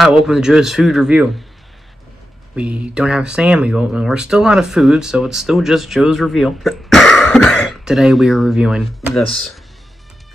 Hi, welcome to Joe's Food Review. We don't have Sam, we don't, we're still out of food, so it's still just Joe's review. Today we are reviewing this,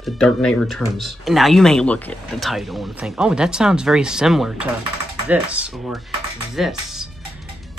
The Dark Knight Returns. Now you may look at the title and think, oh, that sounds very similar to this or this.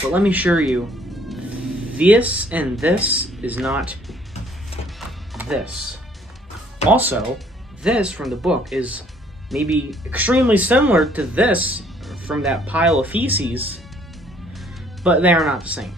But let me assure you, this and this is not this. Also, this from the book is maybe extremely similar to this from that pile of feces, but they are not the same.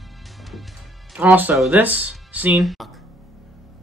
Also, this scene.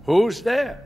Who's there?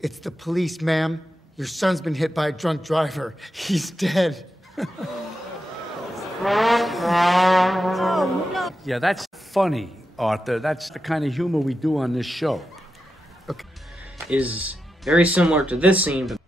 It's the police, ma'am. Your son's been hit by a drunk driver. He's dead. Yeah, that's funny, Arthur. That's the kind of humor we do on this show. is very similar to this scene, but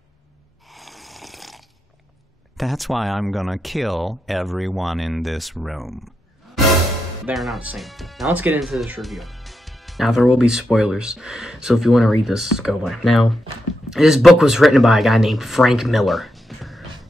That's why I'm gonna kill everyone in this room. they're not the same. Now let's get into this review. Now there will be spoilers, so if you want to read this, go away. Now, this book was written by a guy named Frank Miller.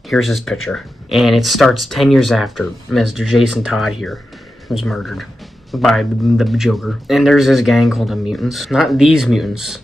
Here's his picture, and it starts ten years after Mr. Jason Todd here was murdered by the Joker. And there's this gang called the Mutants. Not these mutants,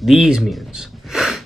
these mutants.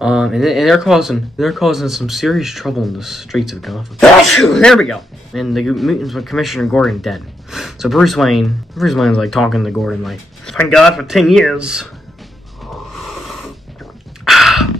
Um, and, and they're causing they're causing some serious trouble in the streets of Gotham. there we go. And the mutants with Commissioner Gordon dead. So Bruce Wayne, Bruce Wayne's like talking to Gordon like, "Thank God for ten years."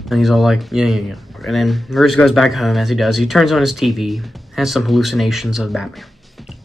And he's all like, "Yeah, yeah, yeah." And then Bruce goes back home as he does. He turns on his TV, has some hallucinations of Batman,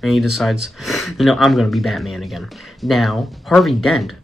and he decides, you know, I'm gonna be Batman again. Now Harvey Dent,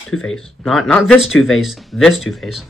Two Face, not not this Two Face, this Two Face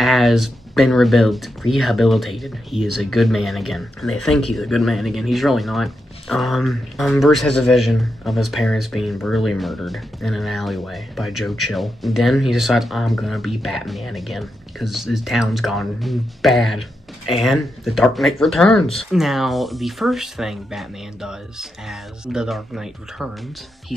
has been rebuilt, rehabilitated. He is a good man again. And they think he's a good man again. He's really not. Um, um, Bruce has a vision of his parents being brutally murdered in an alleyway by Joe Chill. And Then he decides, I'm gonna be Batman again. Because his town's gone bad. And The Dark Knight returns. Now, the first thing Batman does as The Dark Knight returns, he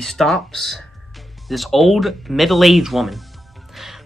stops this old middle-aged woman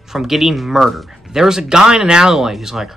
from getting murdered. There's a guy in an alleyway. He's like,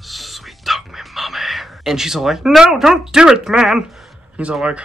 "Sweet talk me, mommy," and she's all like, "No, don't do it, man." He's all like,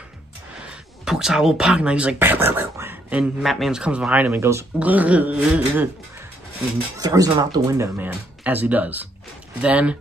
pokes out a little pocket knife. He's like, and Batman comes behind him and goes, and throws him out the window, man, as he does. Then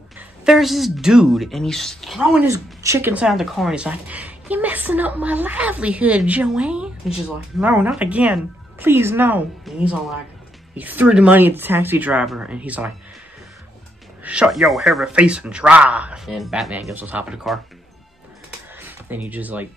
there's this dude, and he's throwing his chick inside the car, and he's like, "You're messing up my livelihood, Joanne." And she's like, "No, not again. Please, no." And he's all like. He threw the money at the taxi driver, and he's like, "Shut your hairy face and drive." And Batman gets on top of the car, and he just like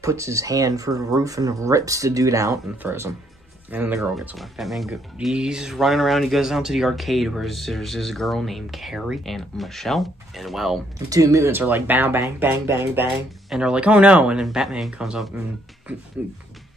puts his hand through the roof and rips the dude out and throws him. And then the girl gets away. Batman, go- he's running around. He goes down to the arcade where there's, there's this girl named Carrie and Michelle. And well, the two mutants are like bang, bang, bang, bang, bang. And they're like, oh no. And then Batman comes up and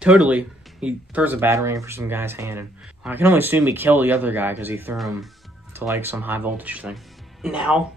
totally he throws a batarang for some guy's hand, and I can only assume he killed the other guy because he threw him to like some high voltage thing. Now,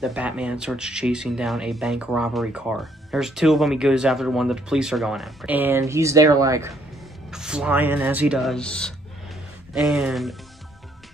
the Batman starts chasing down a bank robbery car. There's two of them. He goes after the one that the police are going after, and he's there like flying as he does, and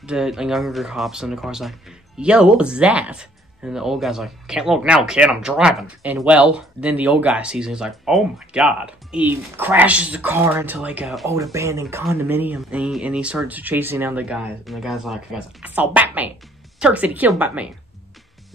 the younger cops in the car's like, "Yo, what was that?" And the old guy's like, Can't look now, kid, I'm driving. And well, then the old guy sees it, he's like, Oh my god. He crashes the car into like a old abandoned condominium and he, and he starts chasing down the guys. And the guy's like, the guy's like I saw Batman. Turk said he killed Batman.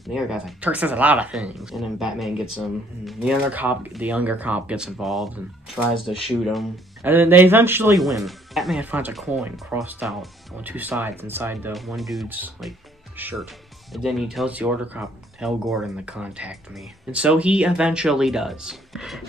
And the other guy's like, Turk says a lot of things. And then Batman gets him. The other cop, the younger cop gets involved and tries to shoot him. And then they eventually win. Batman finds a coin crossed out on two sides inside the one dude's like shirt. And then he tells the order cop, tell Gordon to contact me. And so he eventually does.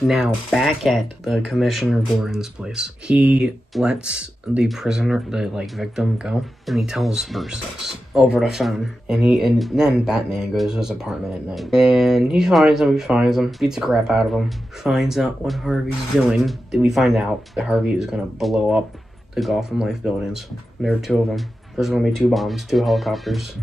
Now, back at the Commissioner Gordon's place, he lets the prisoner, the like victim, go, and he tells Bruce this over the phone. And he, and then Batman goes to his apartment at night, and he finds him. He finds him, beats the crap out of him, finds out what Harvey's doing. Then we find out that Harvey is gonna blow up the Gotham Life buildings. There are two of them. There's gonna be two bombs, two helicopters,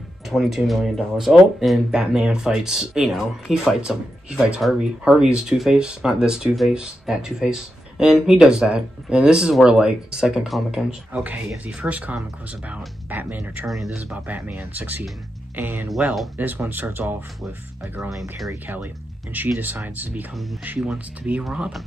$22 million. Oh, and Batman fights, you know, he fights him. He fights Harvey. Harvey's Two Face, not this Two Face, that Two Face. And he does that. And this is where, like, second comic ends. Okay, if the first comic was about Batman returning, this is about Batman succeeding. And well, this one starts off with a girl named Carrie Kelly, and she decides to become, she wants to be Robin.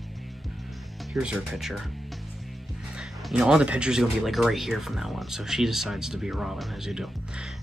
Here's her picture. You know, all the pictures are gonna be like right here from that one. So she decides to be Robin, as you do.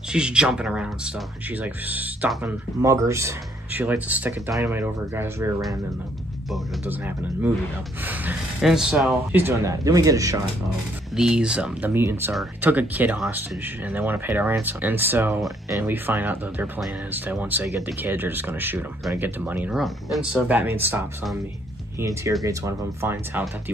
She's jumping around and stuff. She's like stopping muggers. She likes to stick a dynamite over a guy's rear end in the book. That doesn't happen in the movie though. And so she's doing that. Then we get a shot of these um the mutants are took a kid hostage and they want to pay the ransom. And so and we find out that their plan is that once they get the kid, they're just gonna shoot them. They're gonna get the money and run. And so Batman stops on me. He interrogates one of them, finds out that the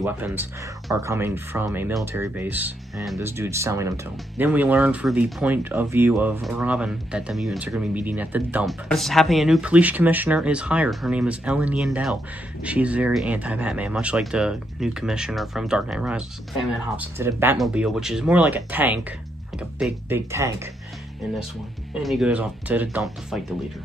weapons are coming from a military base, and this dude's selling them to him. Then we learn through the point of view of Robin that the mutants are going to be meeting at the dump. This is happening. A new police commissioner is hired. Her name is Ellen Yindel. She's very anti-Batman, much like the new commissioner from Dark Knight Rises. Batman hops into the Batmobile, which is more like a tank, like a big, big tank in this one. And he goes off to the dump to fight the leader.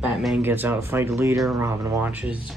Batman gets out to fight the leader. Robin watches.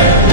Yeah.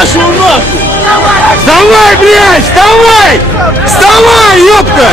Вашу нахуй! Вставай, блядь! Вставай! Вставай, ёпта!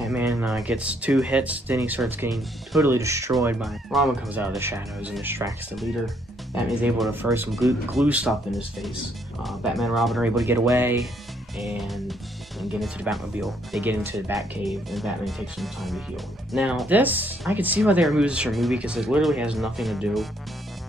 Batman uh, gets two hits, then he starts getting totally destroyed by Robin comes out of the shadows and distracts the leader. Batman is able to throw some glue, glue stuff in his face. Uh, Batman and Robin are able to get away and, and get into the Batmobile. They get into the Batcave and Batman takes some time to heal. Now, this, I can see why they removed this from the movie because it literally has nothing to do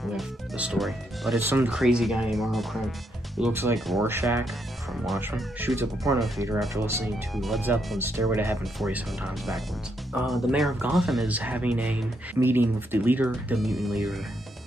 with the story. But it's some crazy guy named Arnold Krim who looks like Rorschach from Watchmen. Shoots up a porno theater after listening to Led Zeppelin's Stairway to Heaven 47 times backwards. Uh, the mayor of Gotham is having a meeting with the leader, the mutant leader,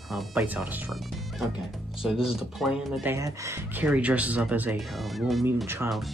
uh, bites out his throat. Okay, so this is the plan that they had. Carrie dresses up as a uh, little mutant child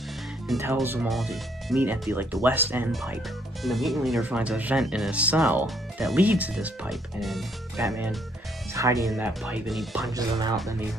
and tells them all to meet at the like the West End pipe. And the mutant leader finds a vent in his cell that leads to this pipe, and Batman hiding in that pipe, and he punches him out, and he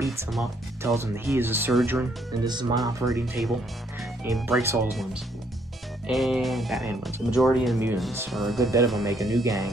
beats him up, tells him that he is a surgeon, and this is my operating table, and breaks all his limbs. And Batman wins. The majority of the mutants, or a good bit of them, make a new gang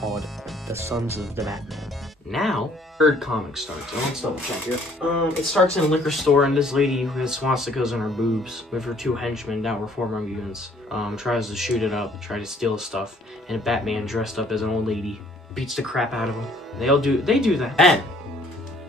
called the Sons of the Batman. Now, third comic starts. I want double check here. Um, it starts in a liquor store, and this lady who has swastikas on her boobs with her two henchmen that were former mutants um, tries to shoot it up, try to steal stuff, and a Batman dressed up as an old lady beats the crap out of him. They all do. They do that. And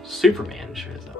Superman shows up.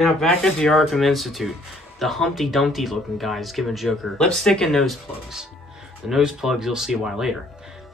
Now back at the Arkham Institute, the Humpty Dumpty looking guy is giving Joker lipstick and nose plugs. The nose plugs you'll see why later.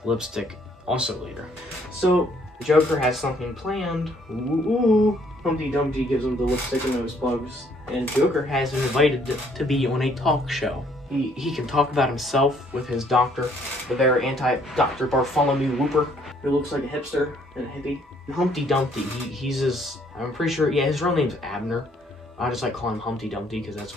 Lipstick also later. So Joker has something planned. Ooh, ooh. Humpty Dumpty gives him the lipstick and nose plugs, and Joker has him invited to, to be on a talk show. He, he can talk about himself with his doctor, the very anti Dr. Bartholomew Wolper, who looks like a hipster and a hippie. Humpty Dumpty, he, he's his, I'm pretty sure, yeah, his real name's Abner. I just like call him Humpty Dumpty because that's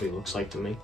what he looks like to me.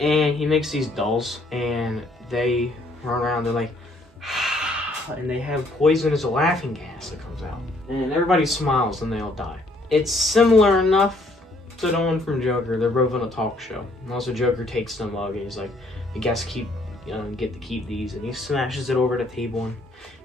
And he makes these dolls, and they run around. They're like, and they have poison as a laughing gas that comes out, and everybody smiles, and they all die. It's similar enough to the one from Joker. They're both on a talk show. And also, Joker takes the mug, and he's like, "The guests keep, know, get to keep these," and he smashes it over the table, and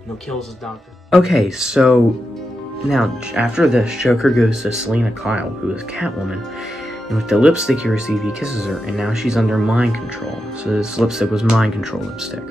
you know, kills his doctor. Okay, so now, after this, Joker goes to Selina Kyle, who is Catwoman, and with the lipstick he received, he kisses her, and now she's under mind control. So this lipstick was mind control lipstick.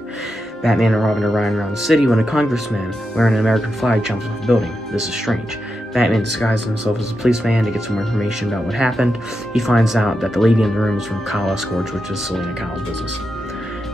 Batman and Robin are riding around the city when a congressman wearing an American flag jumps off a building. This is strange. Batman disguises himself as a policeman to get some more information about what happened. He finds out that the lady in the room is from Kyle Escorts, which is Selina Kyle's business.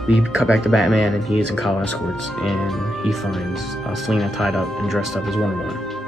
We cut back to Batman, and he is in Kyle Escorts, and he finds uh, Selina tied up and dressed up as Wonder Woman.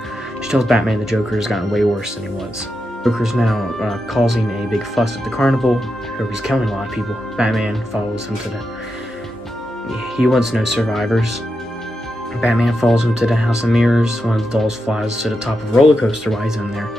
She tells Batman the Joker has gotten way worse than he was. Joker's now uh, causing a big fuss at the carnival. Joker's killing a lot of people. Batman follows him to the. He wants no survivors. Batman follows him to the House of Mirrors. One of the dolls flies to the top of a roller coaster while he's in there,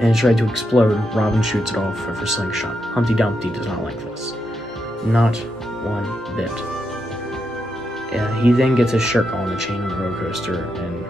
and it's ready to explode. Robin shoots it off with her slingshot. Humpty Dumpty does not like this. Not one bit. Uh, he then gets his shirt on the chain of the roller coaster and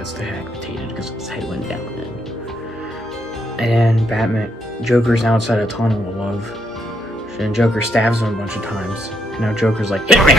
gets decapitated because his head went down. And, and Batman, Joker's outside a tunnel of love. And Joker stabs him a bunch of times. And now Joker's like, hit me!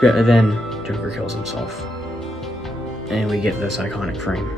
Then Joker kills himself. And we get this iconic frame.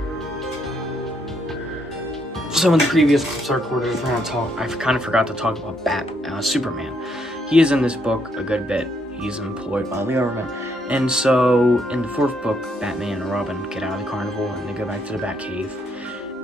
So in the previous I to talk. I kind of forgot to talk about Bat, uh, Superman. He is in this book a good bit. He's employed by the government, and so in the fourth book, Batman and Robin get out of the carnival and they go back to the Batcave,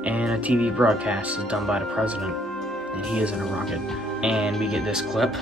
and a TV broadcast is done by the president, and he is in a rocket, and we get this clip.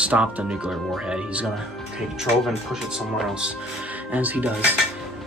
Stop the nuclear warhead. He's gonna take control and push it somewhere else, as he does.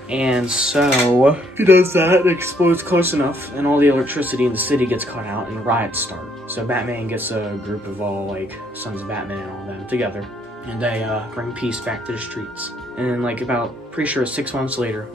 And so he does that, it explodes close enough, and all the electricity in the city gets cut out, and riots start. So Batman gets a group of all like sons of Batman and all them together, and they uh, bring peace back to the streets. And then like about pretty sure six months later,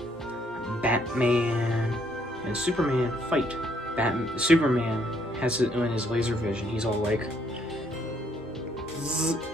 Batman and Superman fight. Batman, Superman has it in his laser vision. He's all like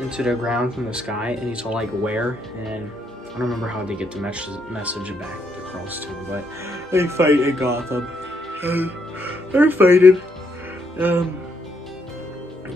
into the ground from the sky, and he's all like, "Where?" And I don't remember how they get the mes- message back across to him, but they fight in Gotham. And they're fighting. Um,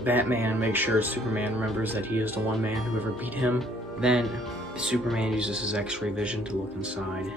Batman makes sure Superman remembers that he is the one man who ever beat him. Then Superman uses his X-ray vision to look inside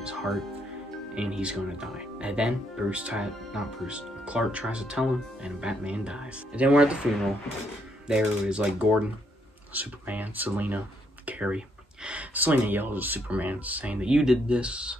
his heart, and he's going to die. And then Bruce, not Bruce, Clark tries to tell him, and Batman dies. And then we're at the funeral. There is like Gordon, Superman, Selina, Carrie. Selina yells at Superman, saying that you did this.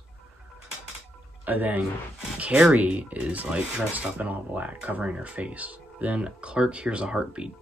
And then Carrie is like dressed up in all black, covering her face. Then Clark hears a heartbeat.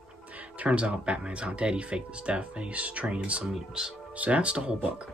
Turns out Batman's not dead, he faked his death, and he's training some mutants. So that's the whole book.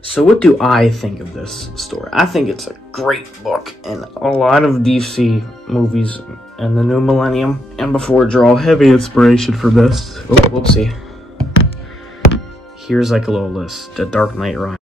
So what do I think of this story? I think it's a great book, and a lot of DC movies in the new millennium and before draw heavy inspiration from this. Oh, whoopsie. Here's like a little list. The Dark Knight Rises.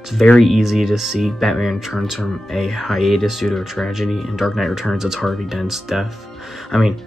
It's very easy to see Batman returns from a hiatus due to a tragedy. In Dark Knight Returns, it's Harvey Dent's death. I mean,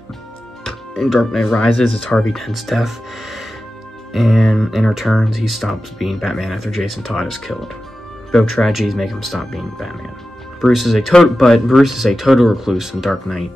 in Dark Knight Rises, it's Harvey Dent's death. And in Returns, he stops being Batman after Jason Todd is killed. Both tragedies make him stop being Batman. Bruce is a total, but Bruce is a total recluse in Dark Knight.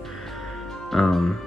Um,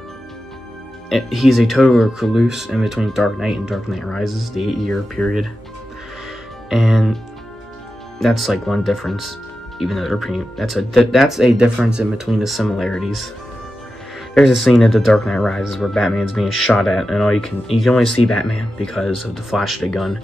he's a total recluse in between Dark Knight and Dark Knight Rises, the eight-year period, and that's like one difference. Even though they're pretty, that's a that's a difference in between the similarities. There's a scene at The Dark Knight Rises where Batman's being shot at, and all you can you can only see Batman because of the flash of the gun.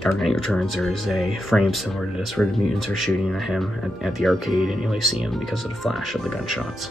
Dark Knight Returns, there is a frame similar to this where the mutants are shooting at him at, at the arcade, and you only see him because of the flash of the gunshots.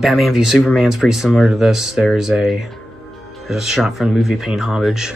Batman v Superman's pretty similar to this. There's a there's a shot from the movie paying homage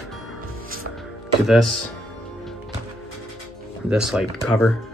to this this like cover,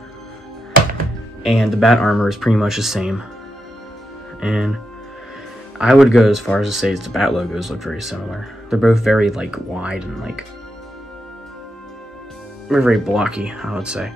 and the bat armor is pretty much the same. And I would go as far as to say the bat logos look very similar. They're both very like wide and like they're very blocky. I would say.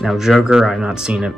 Now, Joker, I've not seen it,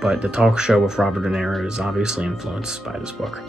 but the talk show with Robert De Niro is obviously influenced by this book.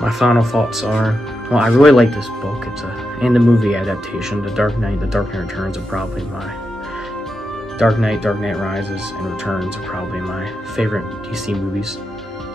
My final thoughts are, well, I really like this book. It's a and the movie adaptation, The Dark Knight, The Dark Knight Returns are probably my Dark Knight, Dark Knight Rises, and Returns are probably my favorite DC movies.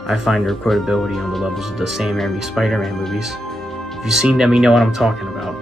I find their quotability on the levels of the Sam Raimi Spider-Man movies. If you've seen them, you know what I'm talking about.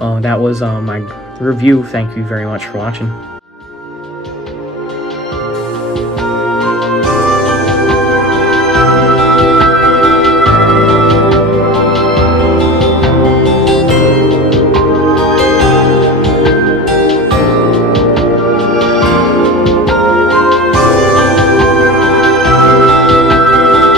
Uh, that was uh, my review. Thank you very much for watching.